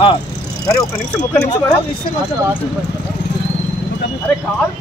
ఆ, సరే ఒక్క నిమిషం ఒక్క నిమిషం అరే కాదు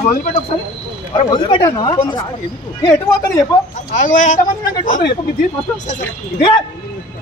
వదిలిపెట్టు ఒకసారి అరే వదిలిపెట్టాను ఏ, ఎటు పోతాను చెప్పు ఎంతమంది నాకు ఎటు పోతాను చెప్పు ఇది ఫస్ట్ ఇదే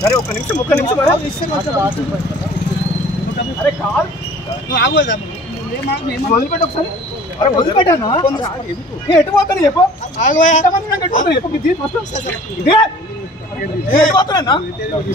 సరే ఒక్క నిమిషం ఒక్క నిమిషం అరే కాదు నువ్వు ఆగోదు మేము వదిలిపెట్టు ఒకసారి అరే వదిలిపెట్టాను ఏ, ఎటు పోతాను చెప్పు ఆగోయా ఎంతమంది నాకు ఎటు పోతాను చెప్పు ఇది ఫస్ట్ ఇదే ఏ, ఎటు పోతానన్నా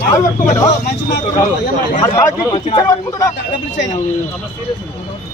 కాలు పట్టుకోమంటావా? మంచి మాట